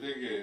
ಜೊತೆಗೆ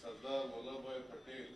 ಸರ್ದಾರ್ ವಲ್ಲಭಾಯ್ ಪಟೇಲ್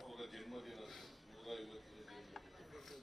ಅವರ ಜನ್ಮದಿನ ನೂರ ಐವತ್ತನೇ ಜನ್ಮದಿನ.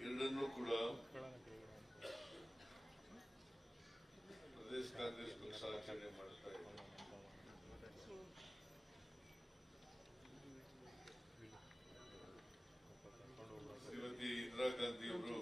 ಎರಡನ್ನೂ ಕೂಡ ಪ್ರದೇಶ ಕಾಂಗ್ರೆಸ್ ಪಕ್ಷ ಆಚರಣೆ ಮಾಡುತ್ತಾ ಇದೆ ಶ್ರೀಮತಿ ಇಂದಿರಾ ಗಾಂಧಿ ಅವರು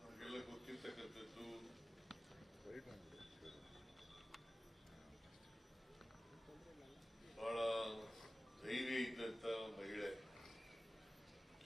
ನಮಗೆಲ್ಲ ಗೊತ್ತಿರ್ತಕ್ಕಂಥದ್ದು ಬಹಳ ಧೈರ್ಯ ಇದ್ದಂತ ಮಹಿಳೆ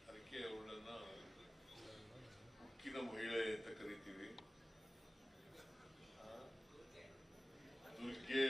ಅದಕ್ಕೆ ಅವಳನ್ನ ಉಕ್ಕಿನ ಮಹಿಳೆ ಅಂತ ಕರಿತೀವಿ ಆ, ದುರ್ಗೆ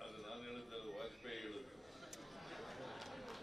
ಅದು ನಾನು ಹೇಳಿದ್ದಲ್ಲ ವಾಜಪೇಯಿ ಹೇಳಿದ್ರು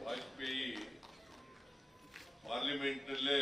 ವಾಜಪೇಯಿ ಪಾರ್ಲಿಮೆಂಟ್ ನಲ್ಲೇ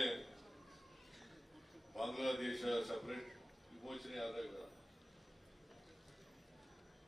ಬಾಂಗ್ಲಾದೇಶ ಸಪರೇಟ್ ವಿಮೋಚನೆ ಆದಾಗ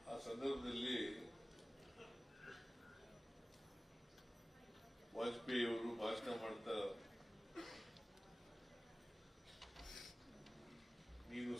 ಆ ಸಂದರ್ಭದಲ್ಲಿ ವಾಜಪೇಯಿ ಅವರು ಭಾಷಣ ಮಾಡ್ತಾ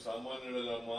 ಅಮ್ಮ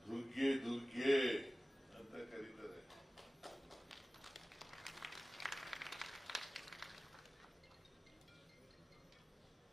ದುರ್ಗೆ ದುರ್ಗೆ ಅಂತ ಕರೀತಾರೆ.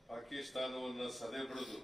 ಪಾಕಿಸ್ತಾನವನ್ನ ಸದೆ ಬಡಿದು,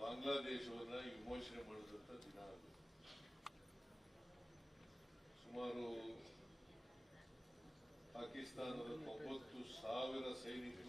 ಬಾಂಗ್ಲಾದೇಶವನ್ನ ವಿಮೋಚನೆ ಮಾಡಿದಂತ ದಿನ ಅದು. ಸುಮಾರು ಪಾಕಿಸ್ತಾನದ ಒಂಬತ್ತು ಸಾವಿರ ಸೈನಿಕರು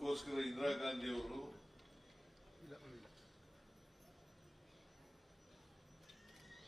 ಅದಕ್ಕೋಸ್ಕರ ಇಂದಿರಾ ಗಾಂಧಿ ಅವರು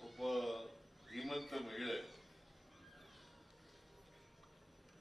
ಒಬ್ಬ ಧೀಮಂತ ಮಹಿಳೆ,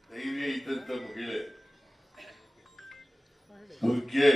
ಧೈರ್ಯ ಇದ್ದಂತ ಮಹಿಳೆ ದುರ್ಗೆ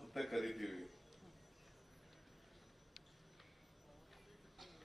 ಅಂತ ಕರಿತೀವಿ.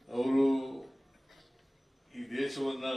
ಅವರು ಈ ದೇಶವನ್ನ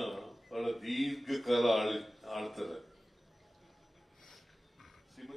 ಬಹಳ ದೀರ್ಘಕಾಲ ಆಳಿ, ಆಳ್ತಾರೆ.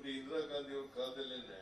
ಶ್ರೀಮತಿ ಇಂದಿರಾ ಗಾಂಧಿ ಅವ್ರ ಕಾಲದಲ್ಲೇನೆ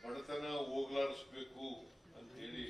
ಬಡತನ ಹೋಗ್ಲಾಡಿಸ್ಬೇಕು ಅಂತ ಹೇಳಿ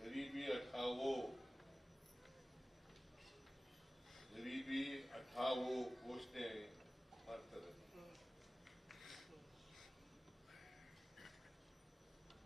ಗರೀಬಿ ಹಠಾವೋ ಗರೀಬಿ ಹಠಾವೋ ಘೋಷಣೆ ಮಾಡ್ತಾರೆ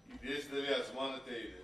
ಈ ದೇಶದಲ್ಲಿ ಅಸಮಾನತೆ ಇದೆ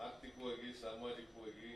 ಆರ್ಥಿಕವಾಗಿ ಸಾಮಾಜಿಕವಾಗಿ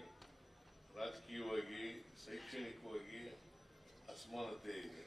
ರಾಜಕೀಯವಾಗಿ, ಶೈಕ್ಷಣಿಕವಾಗಿ ಅಸಮಾನತೆ ಇದೆ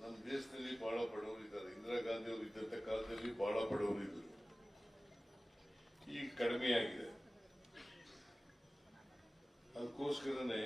ನಮ್ಮ ದೇಶದಲ್ಲಿ ಬಹಳ ಬಡವರು ಇದ್ದಾರೆ ಇಂದಿರಾ ಗಾಂಧಿ ಅವರು ಇದ್ದಂತ ಕಾಲದಲ್ಲಿ ಬಹಳ ಬಡವರು ಇದ್ರು ಈಗ ಕಡಿಮೆಯಾಗಿದೆ. ಅದಕ್ಕೋಸ್ಕರನೇ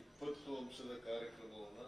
ಇಪ್ಪತ್ತು ಅಂಶದ ಕಾರ್ಯಕ್ರಮವನ್ನ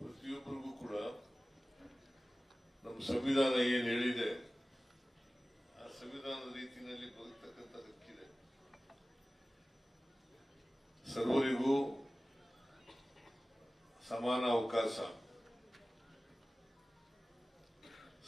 ಪ್ರತಿಯೊಬ್ಬರಿಗೂ ಕೂಡ ನಮ್ಮ ಸಂವಿಧಾನ ಏನ್ ಹೇಳಿದೆ, ಆ ಸಂವಿಧಾನದ ರೀತಿಯಲ್ಲಿ ಬದುಕ್ತಕ್ಕಂಥ ಹಕ್ಕಿದೆ. ಸರ್ವರಿಗೂ ಸಮಾನ ಅವಕಾಶ.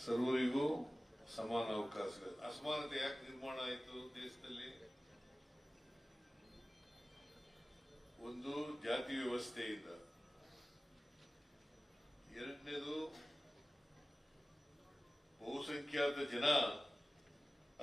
ಸರ್ವರಿಗೂ ಸಮಾನ ಅವಕಾಶ. ಅಸಮಾನತೆ ಯಾಕೆ ನಿರ್ಮಾಣ ಆಯಿತು ದೇಶದಲ್ಲಿ? ಒಂದು ಜಾತಿ ವ್ಯವಸ್ಥೆಯಿಂದ. ಎರಡನೇದು, ಬಹುಸಂಖ್ಯಾತ ಜನ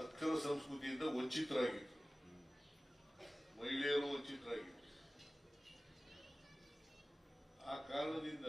ಅಕ್ಷರ ಸಂಸ್ಕೃತಿಯಿಂದ ವಂಚಿತರಾಗಿತ್ತು ಮಹಿಳೆಯರು ವಂಚಿತರಾಗಿತ್ತು ಆ ಕಾರಣದಿಂದ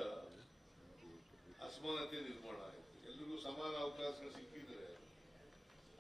ಅಸಮಾನತೆ ನಿರ್ಮಾಣ ಆಯಿತು. ಎಲ್ರಿಗೂ ಸಮಾನ ಅವಕಾಶಗಳು ಸಿಕ್ಕಿದ್ರೆ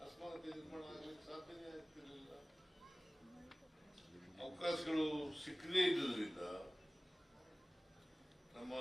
ಅಸಮಾನತೆ ನಿರ್ಮಾಣ ಆಗಲಿಕ್ಕೆ ಸಾಧ್ಯನೇ ಆಗ್ತಿರಲಿಲ್ಲ. ಅವಕಾಶಗಳು ಸಿಕ್ಕದೇ ಇದ್ದುದರಿಂದ ನಮ್ಮ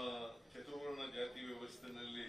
ಚತುರ್ವರ್ಣ ಜಾತಿ ವ್ಯವಸ್ಥೆನಲ್ಲಿ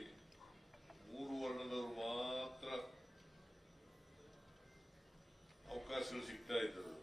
ಮೂರು ವರ್ಣದವರು ಮಾತ್ರ ಅವಕಾಶಗಳು ಸಿಗ್ತಾ ಇದ್ದರು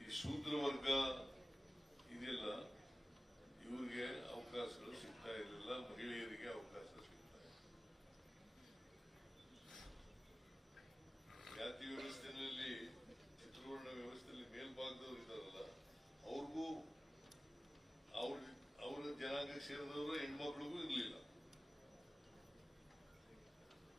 ಈ ಶೂದ್ರ ವರ್ಗ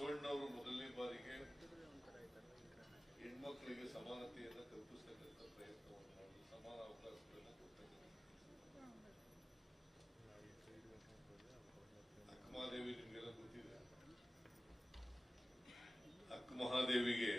ಬಸವಣ್ಣವರು ಮೊದಲನೇ ಬಾರಿಗೆ ಹೆಣ್ಮಕ್ಳಿಗೆ ಸಮಾನತೆಯನ್ನು ಕಲ್ಪಿಸ್ತಕ್ಕಂಥ ಪ್ರಯತ್ನವನ್ನು ಮಾಡಿದ್ರು. ಸಮಾನ ಅವಕಾಶಗಳನ್ನು ಕೊಡ್ತಕ್ಕಂಥ ಅಕ್ಕಮಹಾದೇವಿ ನಿಮಗೆಲ್ಲ ಗೊತ್ತಿದೆ. ಅಕ್ಕ ಮಹಾದೇವಿಗೆ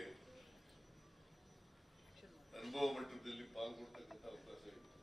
ಅನುಭವ ಮಟ್ಟದಲ್ಲಿ ಪಾಲ್ಗೊಳ್ತಕ್ಕಂಥ ಅವಕಾಶ ಇತ್ತು.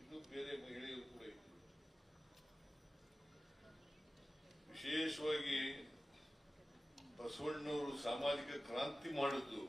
ಇನ್ನು ಬೇರೆ ಮಹಿಳೆಯರು ಕೂಡ ಇತ್ತು ವಿಶೇಷವಾಗಿ ಬಸವಣ್ಣವರು ಸಾಮಾಜಿಕ ಕ್ರಾಂತಿ ಮಾಡಿದ್ದು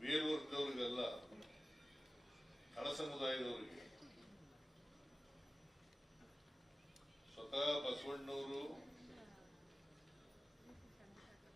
ಮೇಲ್ವರ್ಗದವ್ರಿಗಲ್ಲ ಹಣ ಸಮುದಾಯದವರಿಗೆ. ಸ್ವತಃ ಬಸವಣ್ಣವರು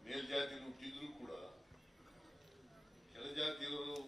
ಮೇಲ್ಜಾತಿ ಹುಟ್ಟಿದ್ರು ಕೂಡ ಕೆಳಜಾತಿಯವರು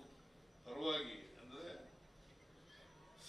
ಪರವಾಗಿ ಅಂದ್ರೆ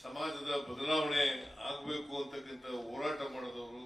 ಸಮಾಜದ ಬದಲಾವಣೆ ಆಗಬೇಕು ಅಂತಕ್ಕಂಥ ಹೋರಾಟ ಮಾಡಿದವರು,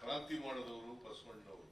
ಕ್ರಾಂತಿ ಮಾಡಿದವರು ಬಸವಣ್ಣವರು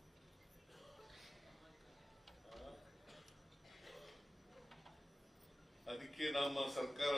ಅದಕ್ಕೆ ನಮ್ಮ ಸರ್ಕಾರ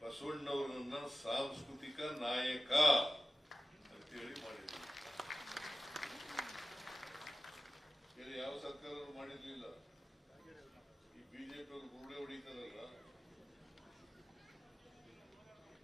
ಬಸವಣ್ಣವರನ್ನ ಸಾಂಸ್ಕೃತಿಕ ನಾಯಕ ಅಂತೇಳಿ ಮಾಡಿದ್ರು. ಬೇರೆ ಯಾವ ಸರ್ಕಾರ ಮಾಡಿರ್ಲಿಲ್ಲ. ಈ ಬಿಜೆಪಿ ಅವರು ಬುರುಡೆ ಹೊಡಿತಾರಲ್ಲ.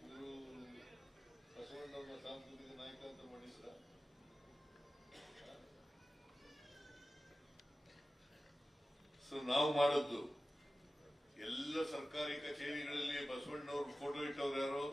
ಇವರು ಸಾಂಸ್ಕೃತಿಕ ನಾಯಕ ಅಂತ ಮಾಡಿದ್ರ? ಸೊ ನಾವು ಮಾಡದ್ದು ಎಲ್ಲ ಸರ್ಕಾರಿ ಕಚೇರಿಗಳಲ್ಲಿ ಬಸವಣ್ಣವ್ರ ಫೋಟೋ ಇಟ್ಟವ್ರು ಯಾರು?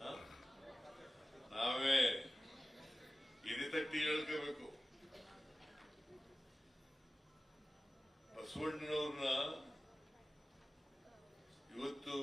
ನಾವೇ. ನಾವೇ ಎದೆತಟ್ಟಿ ಹೇಳ್ಕೋಬೇಕು. ಬಸವಣ್ಣನವ್ರನ್ನ ಇವತ್ತು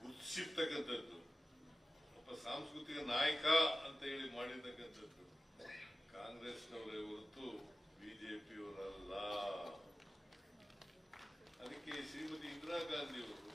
ಗುರುತಿಸಿರ್ತಕ್ಕಂಥದ್ದು. ಒಬ್ಬ ಸಾಂಸ್ಕೃತಿಕ ನಾಯಕ ಅಂತ ಹೇಳಿ ಮಾಡಿರ್ತಕ್ಕಂಥದ್ದು. ಕಾಂಗ್ರೆಸ್ನವರೇ ಹೊರತು ಬಿಜೆಪಿಯವರಲ್ಲ ಅದಕ್ಕೆ ಶ್ರೀಮತಿ ಇಂದಿರಾ ಗಾಂಧಿ ಅವರು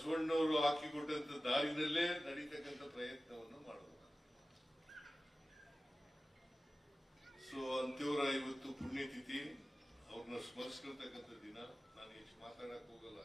ಬಸವಣ್ಣವರು ಹಾಕಿಕೊಟ್ಟಂತ ದಾರಿನಲ್ಲೇ ನಡೀತಕ್ಕಂಥ ಪ್ರಯತ್ನವನ್ನು ಮಾಡಬೇಕು ಸೊ ಅಂತ್ಯವರ ಇವತ್ತು ಪುಣ್ಯತಿಥಿ, ಅವ್ರನ್ನ ಸ್ಮರಿಸ್ಕೊಳ್ತಕ್ಕಂಥ ದಿನ, ನಾನು ಹೆಚ್ಚು ಮಾತಾಡಕ್ ಹೋಗಲ್ಲ.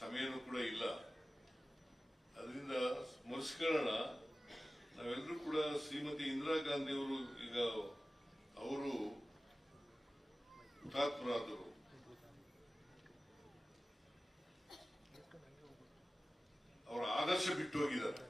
ಸಮಯನೂ ಕೂಡ ಇಲ್ಲ. ಅದರಿಂದ ಸ್ಮರಿಸ್ಕೊಳ್ಳೋಣ. ನಾವೆಲ್ಲರೂ ಕೂಡ ಶ್ರೀಮತಿ ಇಂದಿರಾ ಗಾಂಧಿ ಅವರು ಈಗ ಅವರು ಹುತಾತ್ಮರಾದರು ಅವರ ಆದರ್ಶ ಬಿಟ್ಟು ಹೋಗಿದ್ದಾರೆ.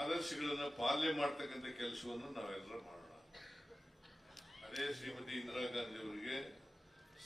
ಆದರ್ಶಗಳನ್ನು ಪಾಲನೆ ಮಾಡ್ತಕ್ಕಂಥ ಕೆಲಸವನ್ನು ನಾವೆಲ್ಲರೂ ಮಾಡೋಣ. ಅದೇ ಶ್ರೀಮತಿ ಇಂದಿರಾ ಗಾಂಧಿ ಅವರಿಗೆ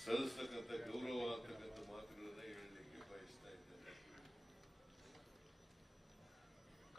ಸಲ್ಲಿಸ್ತಕ್ಕಂಥ ಗೌರವ ಅಂತಕ್ಕಂಥ ಮಾತುಗಳನ್ನ ಹೇಳಲಿಕ್ಕೆ ಬಯಸ್ತಾ ಇದ್ದೇನೆ.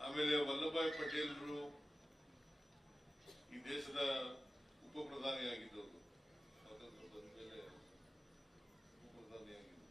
ಆಮೇಲೆ ವಲ್ಲಭಾಯ್ ಪಟೇಲ್ರು ಈ ದೇಶದ ಉಪ ಪ್ರಧಾನಿ ಆಗಿದ್ದವರು ಸ್ವಾತಂತ್ರ್ಯ ಬಂದ ಮೇಲೆ ಉಪ ಪ್ರಧಾನಿ ಆಗಿದ್ದರು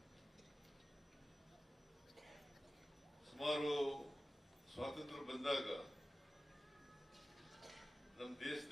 ಸುಮಾರು ಸ್ವಾತಂತ್ರ್ಯ ಬಂದಾಗ ನಮ್ಮ ದೇಶದಲ್ಲಿ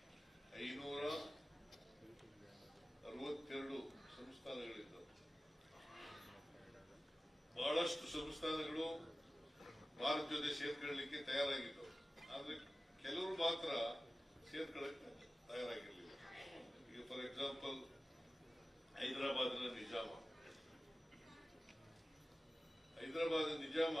ನಿಜಾಮ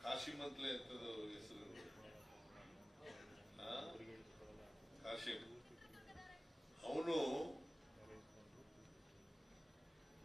ಕಾಶಿಮ್ ಅಂತಲೇ ಅಂತದ್ದು ಹೆಸರು. ಕಾಶಿ. ಅವನು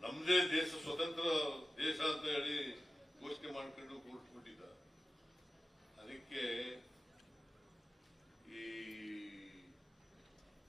ನಮ್ದೇ ದೇಶ, ಸ್ವತಂತ್ರ ದೇಶ ಅಂತ ಹೇಳಿ ಘೋಷಣೆ ಮಾಡ್ಕೊಂಡು ಕೂರ್ಸ್ಬಿಟ್ಟಿದ್ದ ಅದಕ್ಕೆ ಈ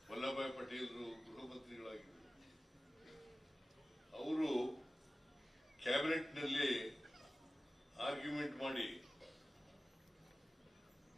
ವಲ್ಲಭಾಯ್ ಪಟೇಲ್ರು ಗೃಹ ಮಂತ್ರಿಗಳಾಗಿದ್ದರು ಅವರು ಕ್ಯಾಬಿನೆಟ್ನಲ್ಲಿ ಆರ್ಗ್ಯುಮೆಂಟ್ ಮಾಡಿ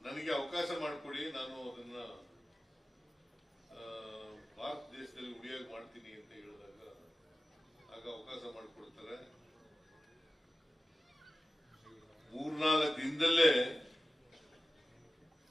ನನಗೆ ಅವಕಾಶ ಮಾಡಿಕೊಡಿ ನಾನು ಅದನ್ನ ಆ, ಭಾರತ ದೇಶದಲ್ಲಿ ಉಳಿಯಾಗಿ ಮಾಡ್ತೀನಿ ಅಂತ ಹೇಳಿದಾಗ ಆಗ ಅವಕಾಶ ಮಾಡಿಕೊಡ್ತಾರೆ ಮೂರ್ನಾಲ್ಕು ದಿನದಲ್ಲೇ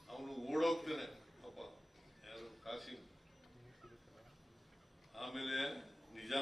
ಅವನು ಓಡೋಗ್ತಾನೆ ಪಾಪ ಯಾರು ಕಾಸಿಂ ಆಮೇಲೆ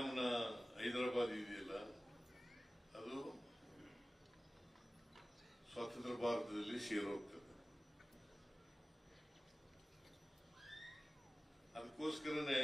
ನಿಜಾಮನ ಹೈದರಾಬಾದ್ ಇದೆಯಲ್ಲ, ಅದು ಸ್ವಾತಂತ್ರ್ಯ ಭಾರತದಲ್ಲಿ ಸೇರೋಗ್ತದೆ. ಅದಕ್ಕೋಸ್ಕರನೇ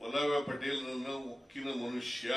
ವಲ್ಲಭ ಪಟೇಲ್ರನ್ನ ಉಕ್ಕಿನ ಮನುಷ್ಯ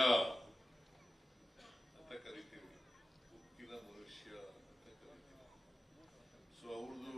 ಅಂತ ಕರಿತೀವಿ. ಉಕ್ಕಿನ ಮನುಷ್ಯ ಅಂತ ಕರಿತೀವಿ. ಸೊ ಅವ್ರದ್ದು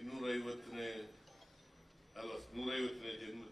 ಇನ್ನೂರ ಐವತ್ತನೇ ಅಲ್ಲ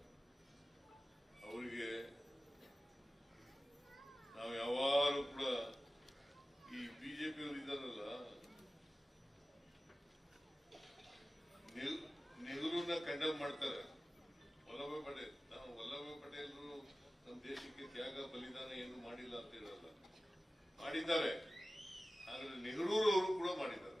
ಆದ್ರೆ ನೆಹರೂರವರು ಕೂಡ ಮಾಡಿದ್ದಾರೆ.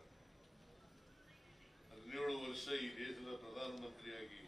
ಹದಿನೇಳು ವರ್ಷ ಈ ದೇಶದ ಪ್ರಧಾನಮಂತ್ರಿಯಾಗಿ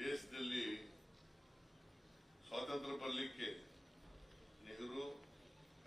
ದೇಶದಲ್ಲಿ ಸ್ವಾತಂತ್ರ್ಯ ಬರಲಿಕ್ಕೆ ನೆಹರು,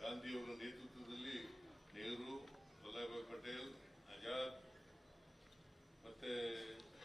ಗಾಂಧಿಯವರ ನೇತೃತ್ವದಲ್ಲಿ ನೆಹರು ವಲ್ಲಭಾಯ್ ಪಟೇಲ್, ಆಜಾದ್, ಮತ್ತೆ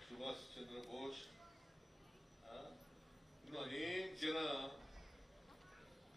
ಸುಭಾಷ್ ಚಂದ್ರ ಬೋಸ್ ಇನ್ನು ಅನೇಕ ಜನ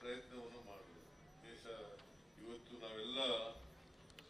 ಪ್ರಯತ್ನವನ್ನು ಮಾಡಿದ್ರು ದೇಶ ಇವತ್ತು ನಾವೆಲ್ಲ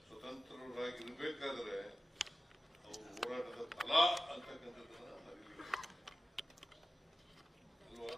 ಸ್ವತಂತ್ರರಾಗಿರ್ಬೇಕಾದ್ರೆ ಅವರು ಹೋರಾಟದ ಫಲ ಅಂತಕ್ಕಂಥದ್ದನ್ನ ಮರೀಲಿಕ್ಕೆ ಅಲ್ವಾ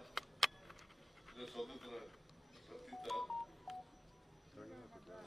ಇದು ಸ್ವತಂತ್ರ ಸತ್ತಿದ್ದ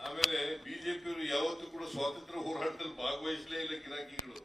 ಆಮೇಲೆ ಬಿಜೆಪಿಯವರು ಯಾವತ್ತೂ ಕೂಡ ಸ್ವಾತಂತ್ರ್ಯ ಹೋರಾಟದಲ್ಲಿ ಭಾಗವಹಿಸಲೇ ಇಲ್ಲ ಗಿರಾಕಿಗಳು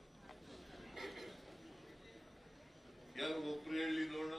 ಯಾರು ಒಬ್ರು ಹೇಳಿ ನೋಡೋಣ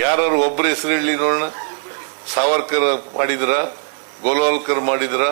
ಯಾರು ಒಬ್ಬರ ಹೆಸರು ಹೇಳಿ ನೋಡೋಣ. ಸಾವರ್ಕರ್ ಮಾಡಿದ್ರ? ಗೋಲ್ವಾಲ್ಕರ್ ಮಾಡಿದ್ರ?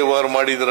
ವಾರ್ ಮಾಡಿದ್ರ?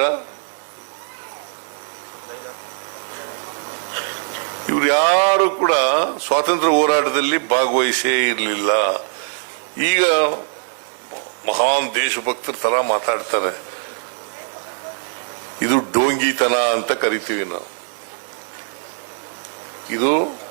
ಇವ್ರು ಯಾರು ಕೂಡ ಸ್ವಾತಂತ್ರ್ಯ ಹೋರಾಟದಲ್ಲಿ ಭಾಗವಹಿಸೇ ಇರಲಿಲ್ಲ. ಈಗ ಮಹಾನ್ ದೇಶಭಕ್ತರ ತರ ಮಾತಾಡ್ತಾರೆ. ಇದು ಡೋಂಗಿತನ ಅಂತ ಕರಿತೀವಿ ನಾವು. ಇದು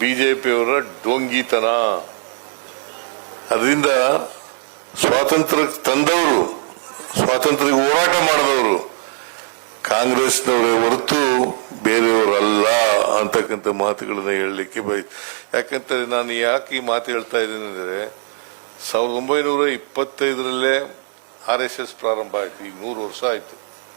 ಬಿಜೆಪಿಯವರ ಡೋಂಗಿತನ. ಅದರಿಂದ ಸ್ವಾತಂತ್ರ್ಯ ತಂದವರು ಸ್ವಾತಂತ್ರ್ಯ ಹೋರಾಟ ಮಾಡಿದವರು ಕಾಂಗ್ರೆಸ್ನವರೇ ಹೊರತು ಬೇರೆಯವರಲ್ಲ ಅಂತಕ್ಕಂಥ ಮಾತುಗಳನ್ನ ಹೇಳಲಿಕ್ಕೆ ಬಯ ಯಾಕಂತಂದ್ರೆ ನಾನು ಯಾಕೆ ಈ ಮಾತು ಹೇಳ್ತಾ ಇದ್ದೀನಿ ಅಂದರೆ, ಸಾವಿರದ ಒಂಬೈನೂರ ಇಪ್ಪತ್ತೈದರಲ್ಲೇ ಆರ್ ಎಸ್ ಎಸ್ ಪ್ರಾರಂಭ ಆಯ್ತು, ಈಗ ನೂರು ವರ್ಷ ಆಯ್ತು.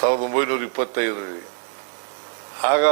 ಸಾವಿರದ ಒಂಬೈನೂರ ಇಪ್ಪತ್ತೈದರಲ್ಲಿ ಆಗ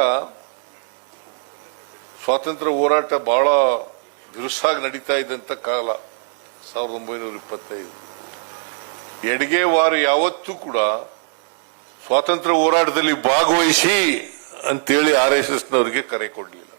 ಸ್ವಾತಂತ್ರ್ಯ ಹೋರಾಟ ಬಹಳ ಬಿರುಸಾಗಿ ನಡೀತಾ ಇದ್ದಂತ ಕಾಲ, ಸಾವಿರದ ಒಂಬೈನೂರ ಇಪ್ಪತ್ತೈದು. ಎಡಗೇವಾರು ಯಾವತ್ತೂ ಕೂಡ ಸ್ವಾತಂತ್ರ್ಯ ಹೋರಾಟದಲ್ಲಿ ಭಾಗವಹಿಸಿ ಅಂತೇಳಿ ಆರ್ ಎಸ್ ಎಸ್ನವರಿಗೆ ಕರೆ ಕೊಡಲಿಲ್ಲ.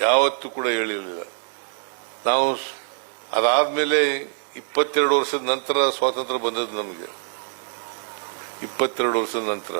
ಯಾವತ್ತೂ ಕೂಡ ಹೇಳಿರಲಿಲ್ಲ. ನಾವು ಅದಾದ್ಮೇಲೆ ಇಪ್ಪತ್ತೆರಡು ವರ್ಷದ ನಂತರ ಸ್ವಾತಂತ್ರ್ಯ ಬಂದದ್ದು ನಮಗೆ. ಇಪ್ಪತ್ತೆರಡು ವರ್ಷದ ನಂತರ.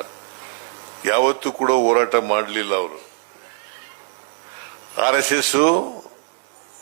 ಯಾವತ್ತೂ ಕೂಡ ಹೋರಾಟ ಮಾಡಲಿಲ್ಲ ಅವರು. ಆರ್ ಎಸ್ ಎಸ್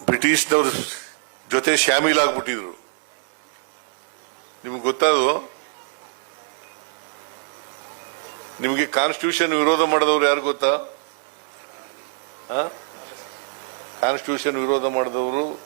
ಬ್ರಿಟಿಷ್ನವ್ರ ಜೊತೆ ಶಾಮೀಲಾಗ್ಬಿಟ್ಟಿದ್ರು ನಿಮ್ಗೆ ಗೊತ್ತಾದ ನಿಮಗೆ ಕಾನ್ಸ್ಟಿಟ್ಯೂಷನ್ ವಿರೋಧ ಮಾಡಿದವರು ಯಾರು ಗೊತ್ತಾ? ಕಾನ್ಸ್ಟಿಟ್ಯೂಷನ್ ವಿರೋಧ ಮಾಡಿದವರು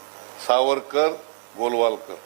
ಸಾವರ್ಕರ್, ಗೋಲ್ವಾಲ್ಕರ್.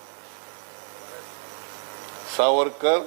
ಸಾವರ್ಕರ್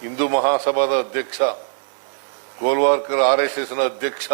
ಹಿಂದೂ ಮಹಾಸಭಾದ ಅಧ್ಯಕ್ಷ. ಗೋಲ್ವಾಲ್ಕರ್ ಆರ್ ಎಸ್ ಎಸ್ನ ಅಧ್ಯಕ್ಷ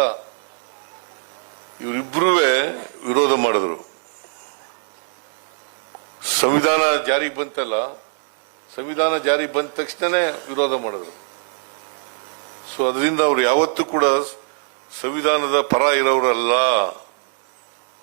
ಇವರಿಬ್ಬರೂ ವಿರೋಧ ಮಾಡಿದ್ರು. ಸಂವಿಧಾನ ಜಾರಿಗೆ ಬಂತಲ್ಲ, ಸಂವಿಧಾನ ಜಾರಿಗೆ ಬಂದ ತಕ್ಷಣನೇ ವಿರೋಧ ಮಾಡಿದ್ರು. ಸೊ ಅದರಿಂದ ಅವರು ಯಾವತ್ತೂ ಕೂಡ ಸಂವಿಧಾನದ ಪರ ಇರೋರಲ್ಲ,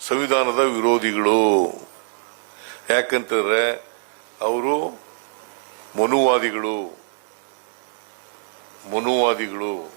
ಸಂವಿಧಾನದ ವಿರೋಧಿಗಳು. ಯಾಕಂತಂದ್ರೆ, ಅವರು ಮನುವಾದಿಗಳು ಮನುವಾದಿಗಳು.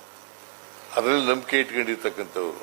ಅದರಲ್ಲಿ ನಂಬಿಕೆ ಇಟ್ಕೊಂಡಿರ್ತಕ್ಕಂಥವ್ರು.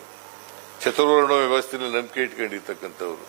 ಚತುರ್ವರ್ಣ ವ್ಯವಸ್ಥೆಯಲ್ಲಿ ನಂಬಿಕೆ ಇಟ್ಕೊಂಡಿರ್ತಕ್ಕಂಥವ್ರು.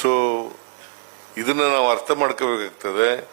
ಸೊ ಇದನ್ನ ನಾವು ಅರ್ಥ ಮಾಡ್ಕೋಬೇಕಾಗ್ತದೆ.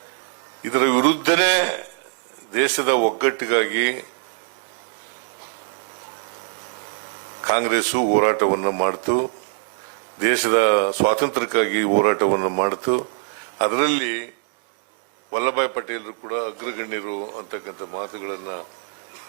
ಇದರ ವಿರುದ್ಧನೇ ದೇಶದ ಒಗ್ಗಟ್ಟಿಗಾಗಿ ಕಾಂಗ್ರೆಸ್ಸು ಹೋರಾಟವನ್ನು ಮಾಡ್ತು. ದೇಶದ ಸ್ವಾತಂತ್ರ್ಯಕ್ಕಾಗಿ ಹೋರಾಟವನ್ನು ಮಾಡ್ತು. ಅದರಲ್ಲಿ ವಲ್ಲಭಾಯ್ ಪಟೇಲರು ಕೂಡ ಅಗ್ರಗಣ್ಯರು ಅಂತಕ್ಕಂಥ ಮಾತುಗಳನ್ನ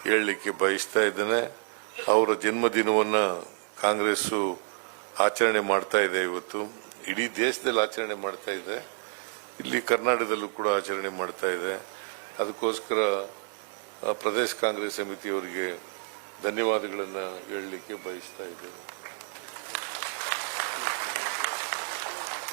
ಹೇಳಲಿಕ್ಕೆ ಬಯಸ್ತಾ ಇದ್ದೇನೆ. ಅವರ ಜನ್ಮದಿನವನ್ನ ಕಾಂಗ್ರೆಸ್ಸು ಆಚರಣೆ ಮಾಡ್ತಾ ಇದೆ ಇವತ್ತು. ಇಡೀ ದೇಶದಲ್ಲಿ ಆಚರಣೆ ಮಾಡ್ತಾ ಇದೆ. ಇಲ್ಲಿ ಕರ್ನಾಟಕದಲ್ಲೂ ಕೂಡ ಆಚರಣೆ ಮಾಡ್ತಾ ಇದೆ. ಅದಕ್ಕೋಸ್ಕರ ಪ್ರದೇಶ ಕಾಂಗ್ರೆಸ್ ಸಮಿತಿಯವರಿಗೆ ಧನ್ಯವಾದಗಳನ್ನು ಹೇಳಲಿಕ್ಕೆ ಬಯಸ್ತಾ ಇದ್ದೇನೆ.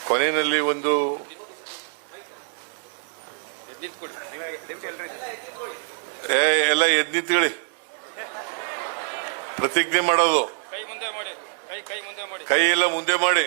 ಕೊನೆಯಲ್ಲಿ ಒಂದು ಏ ಎಲ್ಲ ಎದ್ ನಿಂತ್ಕೊಳ್ಳಿ ಪ್ರತಿಜ್ಞೆ ಮಾಡೋದು. ಕೈ ಎಲ್ಲ ಮುಂದೆ ಮಾಡಿ.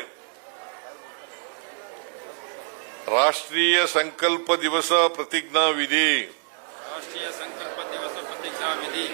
ರಾಷ್ಟ್ರೀಯ ಸಂಕಲ್ಪ ದಿವಸ ಪ್ರತಿಜ್ಞಾ ವಿಧಿ ರಾಷ್ಟ್ರೀಯ ಸಂಕಲ್ಪ ದಿವಸ ಪ್ರತಿಜ್ಞಾ ವಿಧಿ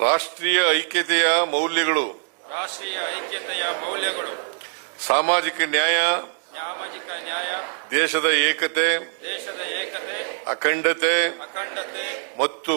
ರಾಷ್ಟ್ರೀಯ ಐಕ್ಯತೆಯ ಮೌಲ್ಯಗಳು. ರಾಷ್ಟ್ರೀಯ ಐಕ್ಯತೆಯ ಮೌಲ್ಯಗಳು. ಸಾಮಾಜಿಕ ನ್ಯಾಯ. ಸಾಮಾಜಿಕ ನ್ಯಾಯ. ದೇಶದ ಏಕತೆ. ದೇಶದ ಏಕತೆ. ಅಖಂಡತೆ ಮತ್ತು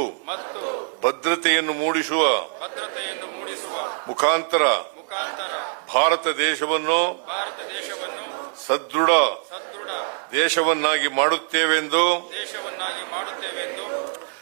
ಭದ್ರತೆಯನ್ನು ಮೂಡಿಸುವ ಭದ್ರತೆಯನ್ನು ಮೂಡಿಸುವ ಮುಖಾಂತರ ಭಾರತ ದೇಶವನ್ನು ಸದೃಢ ದೇಶವನ್ನಾಗಿ ಮಾಡುತ್ತೇವೆಂದು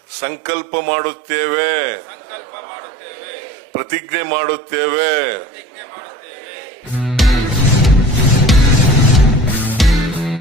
ಸಂಕಲ್ಪ ಮಾಡುತ್ತೇವೆ. ಸಂಕಲ್ಪ ಮಾಡುತ್ತೇವೆ. ಪ್ರತಿಜ್ಞೆ ಮಾಡುತ್ತೇವೆ. ಪ್ರತಿಜ್ಞೆ ಮಾಡುತ್ತೇವೆ.